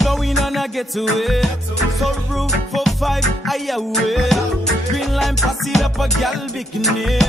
a get away. So roof for five, I away. Green line pass it up a gal bikini.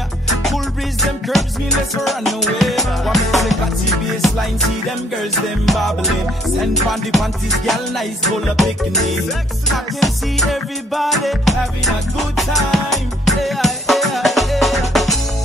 Cool breeze, them curbs me, let's run away. One at the baseline, see them girls, them babbling. Send panty panties, gal nice, full of bikini. I can see everybody having a good time.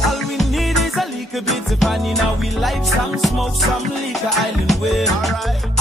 All we need is a little bit of fun in our life, some smoke, some liquor, island way.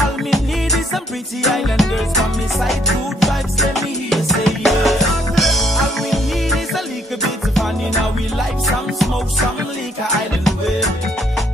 All me need some pretty island girls from me side, good vibes, let me hear you say yeah. All we need is a little bit of fun in our life, some smoke, some liquor, island way.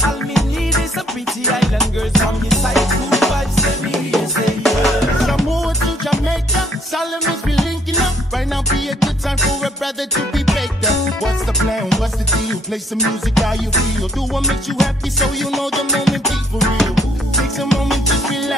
All me need is some pretty island girls from me side, good vibes, let me hear you say yeah. Samoa to Jamaica, Solomons be linking up. Right now be a good time for a brother to be baked up. What's the plan? What's the deal? Play some music, how you feel? Do what makes you happy so you know the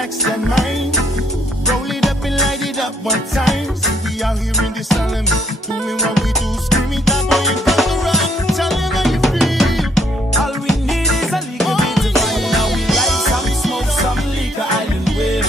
that mind. Roll it up and light it up one time. See we out here in the Solomon, doing what we do, screaming that boy and come around. Tell him how you feel. All we need is a little bit of. Now we like some smoke, some liquor, island way.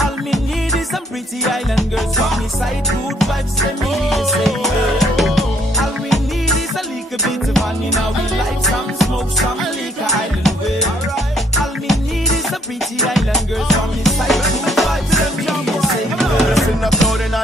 All me need is some pretty island girls from me side, good vibes, let me say. All we need is a little bit of fun. Now we like some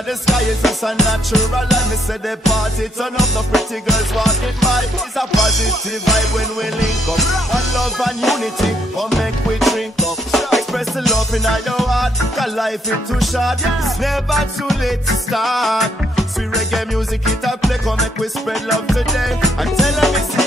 the sky is just a natural And me say the party turn up, the pretty girls walking by It's a positive vibe when we link up. One love and unity, come make we drink up. Express the love in your heart, cause life is too short. It's never too late to start. Sweet reggae music, it a play, come make we spread love today. And tell them it's the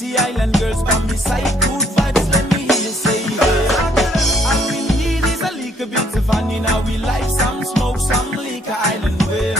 pretty island girls from me side, good vibes, let me hear you say yeah. All we need is a little bit of fun in our life, some smoke, some liquor, island way.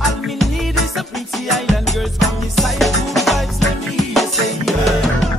All me need is a pretty island girls from me side, good vibes, let me hear you say yeah.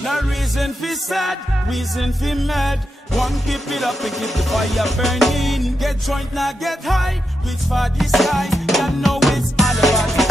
No reason for sad, reason for mad. One keep it up and keep the fire burning. Get joint now, get high, reach for the sky. You know it's all about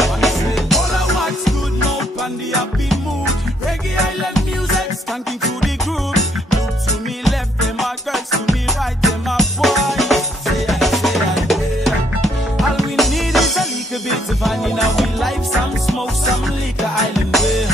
fun in our life, some smoke, some liquor, island way.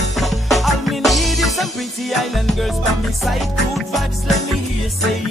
All me need is some pretty island girls by me side, good vibes, let me hear you say